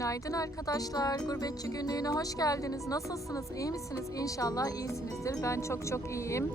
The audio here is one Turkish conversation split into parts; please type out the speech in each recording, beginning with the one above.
Günaydın arkadaşlar. Gurbetçi günlüğüne hoş geldiniz. Nasılsınız? İyi misiniz? İnşallah iyisinizdir. Ben çok çok iyiyim.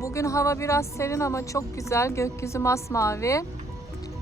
Bugün hava biraz serin ama çok güzel. Gökyüzü masmavi.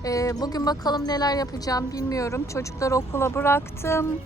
Ee, bugün bakalım neler yapacağım bilmiyorum. Çocukları okula bıraktım.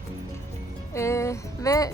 Ee, ve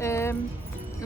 e,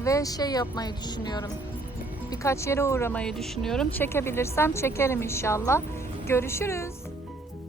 ve şey yapmayı düşünüyorum. Birkaç yere uğramayı düşünüyorum. Çekebilirsem çekerim inşallah. Görüşürüz.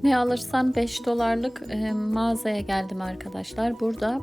Ne alırsan 5 dolarlık e, mağazaya geldim arkadaşlar. Burada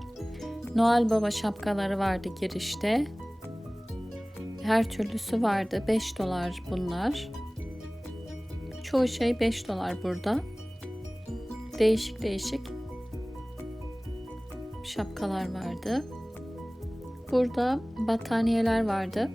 Noel Baba şapkaları vardı girişte. Her türlüsü vardı. 5 dolar bunlar. Çoğu şey 5 dolar burada. Değişik değişik şapkalar vardı. Burada battaniyeler vardı.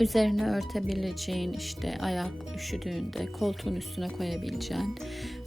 Üzerine örtebileceğin işte ayak üşüdüğünde koltuğun üstüne koyabileceğin.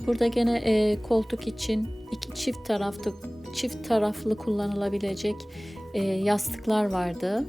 Burada gene e, koltuk için iki çift taraflı çift taraflı kullanılabilecek e, yastıklar vardı.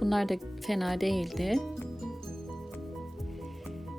Bunlar da fena değildi.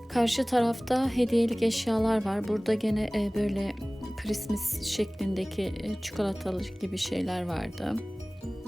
Karşı tarafta hediyelik eşyalar var. Burada gene e, böyle Christmas şeklindeki e, çikolatalı gibi şeyler vardı.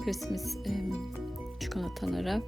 Christmas e, çikolataları,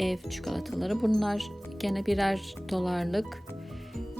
ev çikolataları. Bunlar gene birer dolarlık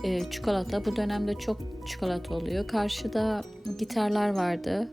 e, çikolata. Bu dönemde çok çikolata oluyor. Karşıda gitarlar vardı.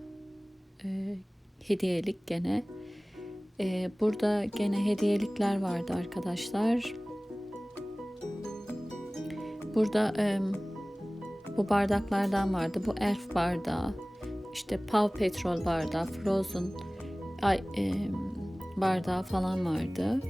E, hediyelik gene. E, burada gene hediyelikler vardı arkadaşlar. Burada e, bu bardaklardan vardı. Bu Elf bardağı, işte Paw Patrol bardağı, Frozen ay, e, bardağı falan vardı.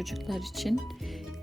Çocuklar için.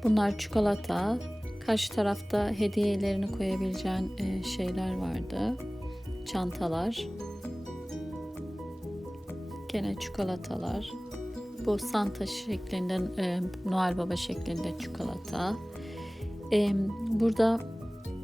Bunlar çikolata. Karşı tarafta hediyelerini koyabileceğin e, şeyler vardı. Çantalar. Gene çikolatalar. Bu Santa şeklinde, e, Noel Baba şeklinde çikolata. E, burada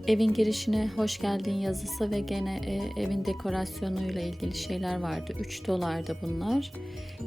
evin girişine hoş geldin yazısı ve gene e, evin dekorasyonuyla ilgili şeyler vardı. 3 dolardı bunlar.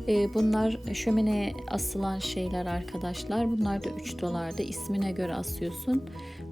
E, bunlar şömineye asılan şeyler arkadaşlar. Bunlar da 3 dolardı. İsmine göre asıyorsun.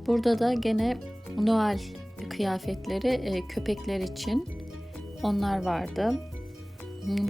Burada da gene Noel kıyafetleri e, köpekler için onlar vardı.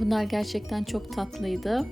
Bunlar gerçekten çok tatlıydı.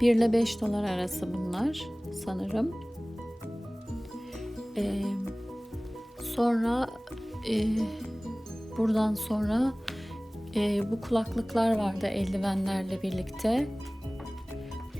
1 ile 5 dolar arası bunlar sanırım. Ee, sonra e, buradan sonra e, bu kulaklıklar vardı eldivenlerle birlikte.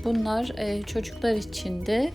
Bunlar e, çocuklar içindi.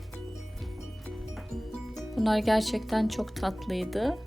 Bunlar gerçekten çok tatlıydı.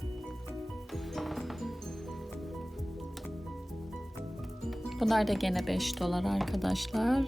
Bunlar da gene 5 dolar arkadaşlar.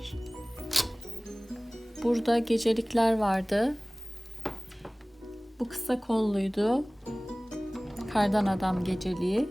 Burada gecelikler vardı. Bu kısa kolluydu. Kardan adam geceliği.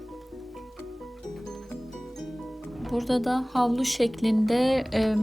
Burada da havlu şeklinde e,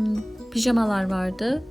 pijamalar vardı.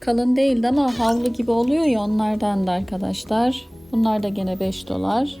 Kalın değildi ama havlu gibi oluyor ya onlardan da arkadaşlar. Bunlar da gene 5 dolar.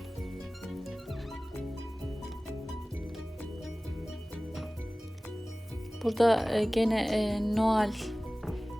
Burada e, gene e, Noel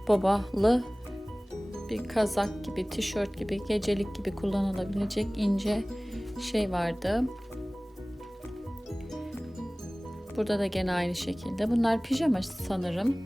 babalı bir kazak gibi, tişört gibi, gecelik gibi kullanılabilecek ince şey vardı. Burada da gene aynı şekilde. Bunlar pijama sanırım.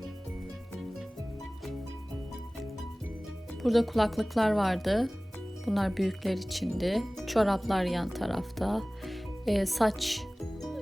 Burada kulaklıklar vardı. Bunlar büyükler içindi. Çoraplar yan tarafta. E, saç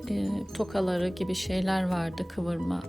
e, tokaları gibi şeyler vardı. Kıvırma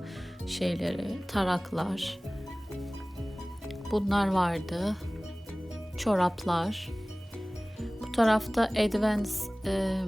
şeyleri, taraklar. Bunlar vardı. Çoraplar. Bu tarafta Advance e,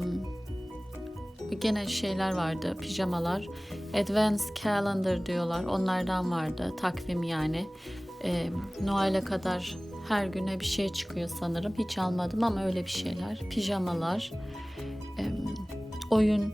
gene şeyler vardı. Pijamalar. Advance Calendar diyorlar. Onlardan vardı. Takvim yani. E, Noel'e kadar her güne bir şey çıkıyor sanırım. Hiç almadım ama öyle bir şeyler. Pijamalar. E, oyun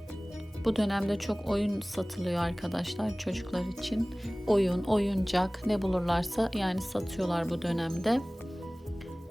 bu dönemde çok oyun satılıyor arkadaşlar çocuklar için. Oyun, oyuncak ne bulurlarsa yani satıyorlar bu dönemde.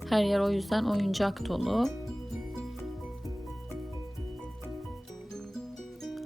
Her yer o yüzden oyuncak dolu.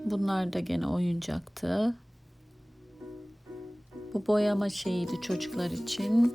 Bunlar da gene oyuncaktı. Bu boyama şeyiydi çocuklar için.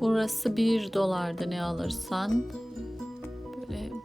Burası 1 dolardı ne alırsan.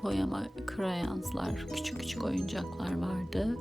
Boyama krayanslar, küçük küçük oyuncaklar vardı.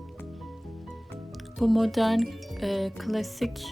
Bu modern e, klasik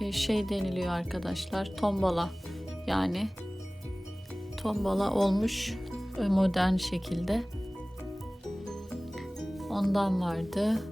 e, şey deniliyor arkadaşlar. Tombola yani tombola olmuş e, modern şekilde. Ondan vardı.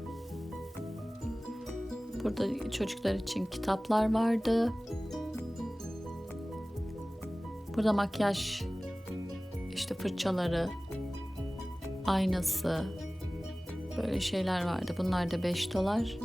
Burada çocuklar için kitaplar vardı. Burada makyaj işte fırçaları, aynası böyle şeyler vardı. Bunlar da 5 dolar.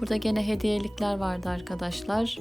Burada gene hediyelikler vardı arkadaşlar.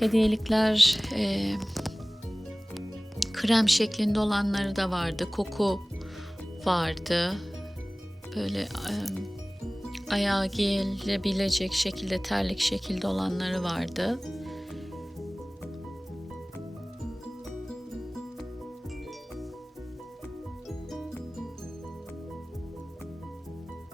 Hediyelikler e, krem şeklinde olanları da vardı. Koku vardı. Böyle e, ayağa giyilebilecek şekilde terlik şekilde olanları vardı.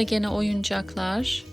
Burada gene oyuncaklar.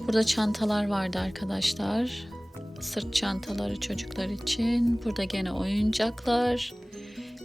Burada çantalar vardı arkadaşlar. Sırt çantaları çocuklar için. Burada gene oyuncaklar.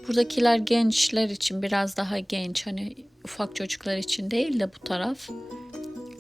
Buradakiler gençler için biraz daha genç hani ufak çocuklar için değil de bu taraf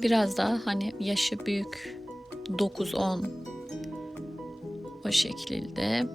biraz daha hani yaşı büyük 9-10 o şekilde.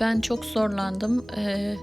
Ben çok zorlandım. Ee,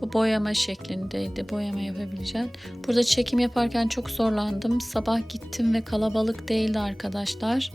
bu boyama şeklindeydi. Boyama yapabileceğim. Burada çekim yaparken çok zorlandım. Sabah gittim ve kalabalık değildi arkadaşlar.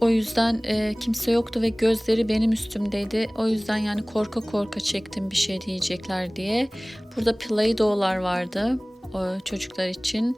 O yüzden e, kimse yoktu ve gözleri benim üstümdeydi. O yüzden yani korka korka çektim bir şey diyecekler diye. Burada Play-Doh'lar vardı o çocuklar için.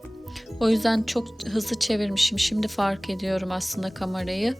O yüzden çok hızlı çevirmişim. Şimdi fark ediyorum aslında kamerayı.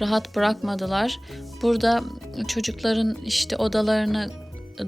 Rahat bırakmadılar. Burada çocukların işte odalarını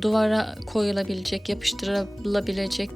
duvara koyulabilecek, yapıştırılabilecek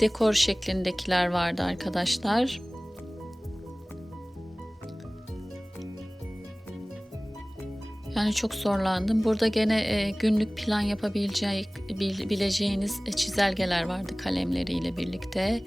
dekor şeklindekiler vardı arkadaşlar. Yani çok zorlandım. Burada gene e, günlük plan yapabileceğiniz çizelgeler vardı kalemleriyle birlikte.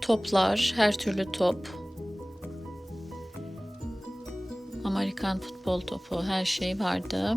Toplar, her türlü top. Amerikan futbol topu, her şey vardı.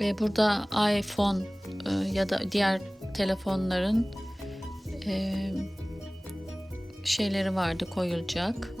Ve burada iPhone e, ya da diğer telefonların e, şeyleri vardı koyulacak.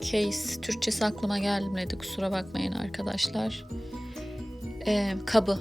Case, Türkçesi aklıma gelmedi kusura bakmayın arkadaşlar. E, kabı,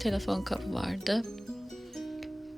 telefon kabı vardı.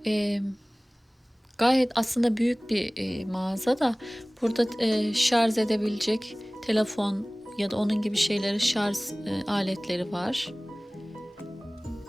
E, gayet aslında büyük bir e, mağaza da burada e, şarj edebilecek telefon ya da onun gibi şeyleri şarj e, aletleri var.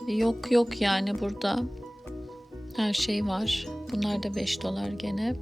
Yok yok yani burada her şey var. Bunlar da 5 dolar gene.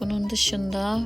Bunun dışında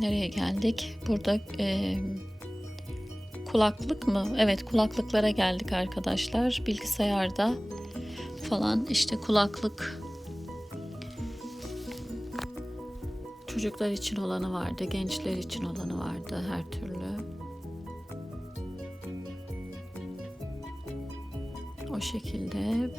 nereye geldik? Burada e, kulaklık mı? Evet kulaklıklara geldik arkadaşlar. Bilgisayarda falan işte kulaklık çocuklar için olanı vardı, gençler için olanı vardı her türlü. O şekilde.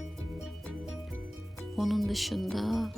Onun dışında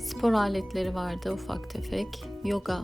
spor aletleri vardı ufak tefek. Yoga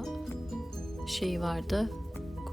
şeyi vardı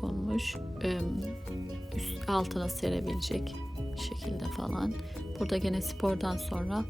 konmuş. Üst altına serebilecek şekilde falan. Burada gene spordan sonra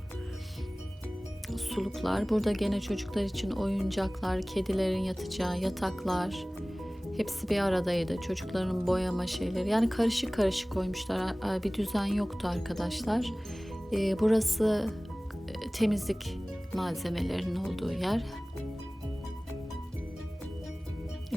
suluklar. Burada gene çocuklar için oyuncaklar, kedilerin yatacağı yataklar. Hepsi bir aradaydı. Çocukların boyama şeyleri. Yani karışık karışık koymuşlar. Bir düzen yoktu arkadaşlar. Ee, burası e, temizlik malzemelerinin olduğu yer.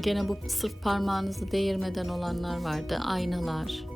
Gene bu sırf parmağınızı değirmeden olanlar vardı. Aynalar.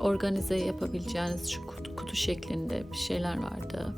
Organize yapabileceğiniz şu kutu, kutu şeklinde bir şeyler vardı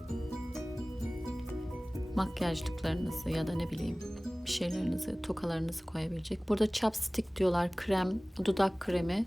makyajlıklarınızı ya da ne bileyim bir şeylerinizi, tokalarınızı koyabilecek. Burada chapstick diyorlar, krem, dudak kremi.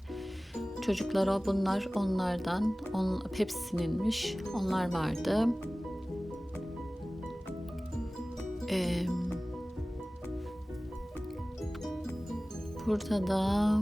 Çocuklara bunlar onlardan, on, Pepsi'ninmiş. Onlar vardı. Ee, Burada da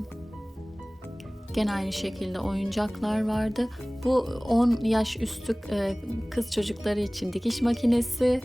gene aynı şekilde oyuncaklar vardı. Bu 10 yaş üstü e, kız çocukları için dikiş makinesi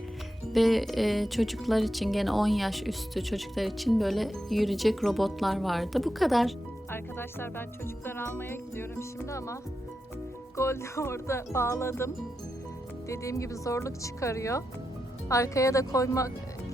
ve e, çocuklar için gene 10 yaş üstü çocuklar için böyle yürüyecek robotlar vardı. Bu kadar. Arkadaşlar ben çocukları almaya gidiyorum şimdi ama Gold'ü orada bağladım. Dediğim gibi zorluk çıkarıyor. Arkaya da koymak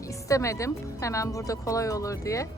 istemedim. Hemen burada kolay olur diye.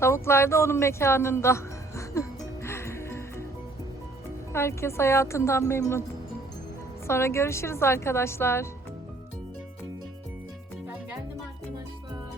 Tavuklar da onun mekanında. Herkes hayatından memnun. Sonra görüşürüz arkadaşlar. Ben geldim arkadaşlar.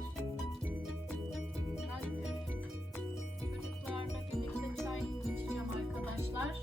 Çocuklarla birlikte çay içeceğim arkadaşlar.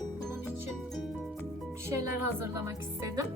Bunun için bir şeyler hazırlamak istedim.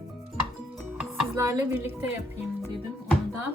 Sizlerle birlikte yapayım dedim onu da.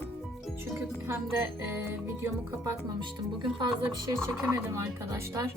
Çünkü hem de e, videomu kapatmamıştım. Bugün fazla bir şey çekemedim arkadaşlar.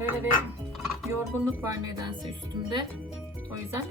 Böyle bir yorgunluk var nedense üstümde. O yüzden.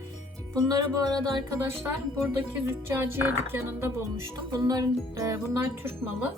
Bunları bu arada arkadaşlar buradaki züccaciye dükkanında bulmuştum. Bunların e, bunlar Türk malı.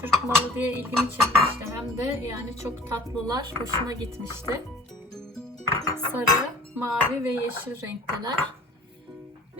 Türk malı diye ilgimi çekmişti. Hem de yani çok tatlılar. Hoşuma gitmişti. Sarı, mavi ve yeşil renkteler.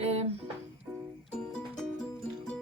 E,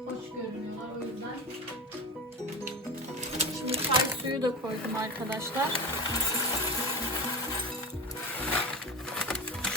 hoş görünüyorlar o yüzden. Şimdi çay suyu da koydum arkadaşlar.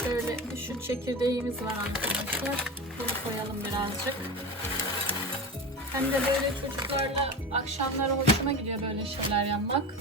Şöyle şu çekirdeğimiz var arkadaşlar. Bunu koyalım birazcık. Hem de böyle çocuklarla akşamları hoşuma gidiyor böyle şeyler yapmak.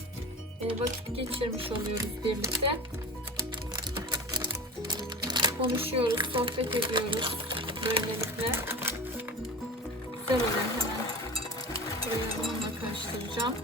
E, vakit geçirmiş oluyoruz birlikte. Konuşuyoruz, sohbet ediyoruz böylelikle. Güzel oluyor hemen. Buraya bununla karıştıracağım.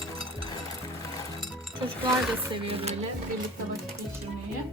Çocuklar da seviyor böyle birlikte vakit geçirmeyi.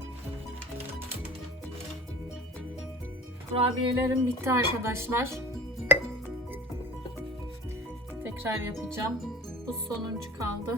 Kurabiyelerim bitti arkadaşlar. Tekrar yapacağım. Bu sonuncu kaldı.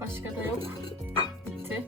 Başka da yok. Bitti.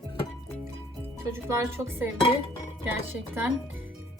Çocuklar çok sevdi. Gerçekten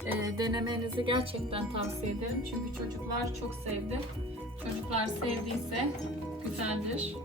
e, denemenizi gerçekten tavsiye ederim. Çünkü çocuklar çok sevdi. Çocuklar sevdiyse güzeldir.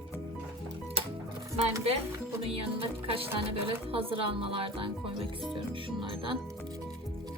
Ben de bunun yanına birkaç tane böyle hazır almalardan koymak istiyorum şunlardan.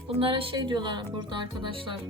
Bunlara şey diyorlar burada arkadaşlar.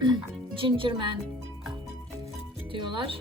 Gingerman diyorlar.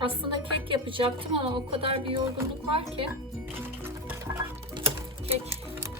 Aslında kek yapacaktım ama o kadar bir yorgunluk var ki kek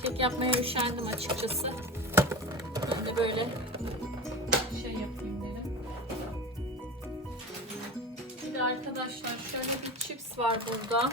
kek yapmaya üşendim açıkçası. Ben de böyle arkadaşlar şöyle bir chips var burada.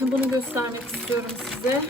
Bunu göstermek istiyorum size.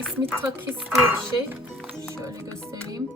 İsmi Takis diye bir şey. Şöyle göstereyim.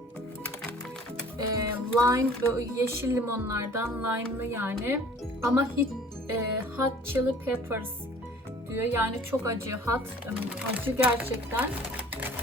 Ee, lime, yeşil limonlardan lime'lı yani. Ama hit, e, hot chili peppers diyor. Yani çok acı, hot, acı gerçekten.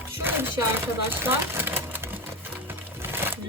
Şöyle bir şey arkadaşlar.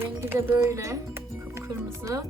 Rengi de böyle kıpkırmızı.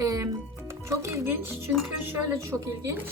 Ee, çok ilginç çünkü şöyle çok ilginç.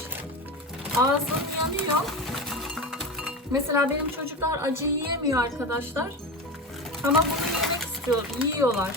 Ağzım yanıyor. Mesela benim çocuklar acı yiyemiyor arkadaşlar. Ama bunu yemek istiyor, yiyorlar.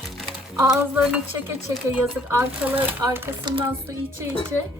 Ağızlarını çeke çeke yazık arkalar, arkasından su içe içe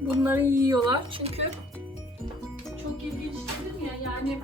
bunları yiyorlar. Çünkü çok ilginç dedim ya yani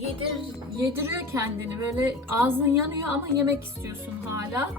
yedir, yediriyor kendini. Böyle ağzın yanıyor ama yemek istiyorsun hala.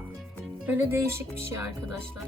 Böyle değişik bir şey arkadaşlar.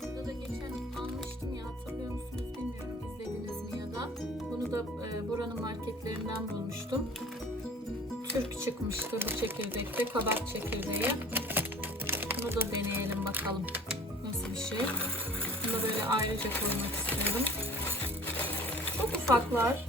Burada da geçen almıştım ya hatırlıyor musunuz bilmiyorum izlediniz mi ya da. Bunu da e, buranın marketlerinden bulmuştum. Türk çıkmıştı bu çekirdekte kabak çekirdeği. Bunu da deneyelim bakalım nasıl bir şey. Bunu böyle ayrıca koymak istiyorum. Çok ufaklar.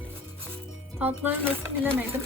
Tatları nasıl bilemedim.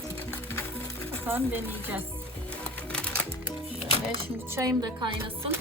Bakalım deneyeceğiz. Şöyle şimdi çayım da kaynasın.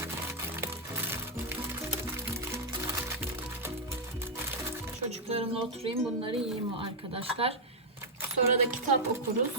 Çocuklarımla oturayım bunları yiyeyim o arkadaşlar. Sonra da kitap okuruz.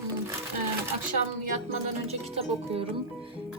Hmm, e, Akşam yatmadan önce kitap okuyorum.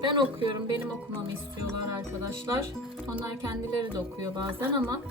Ben okuyorum. Benim okumamı istiyorlar arkadaşlar. Onlar kendileri de okuyor bazen ama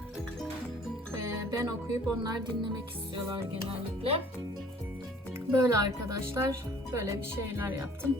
e, ben okuyup onlar dinlemek istiyorlar genellikle. Böyle arkadaşlar. Böyle bir şeyler yaptım.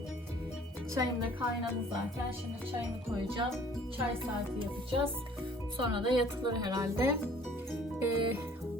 Çayım da kaynadı zaten. Şimdi çayımı koyacağım. Çay saati yapacağız. Sonra da yatılır herhalde. Ee,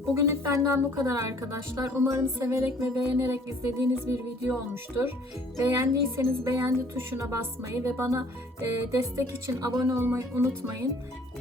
bugünlük benden bu kadar arkadaşlar. Umarım severek ve beğenerek izlediğiniz bir video olmuştur. Beğendiyseniz beğendi tuşuna basmayı ve bana e, destek için abone olmayı unutmayın.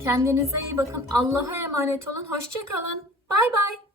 Kendinize iyi bakın. Allah'a emanet olun. Hoşçakalın. Bay bay.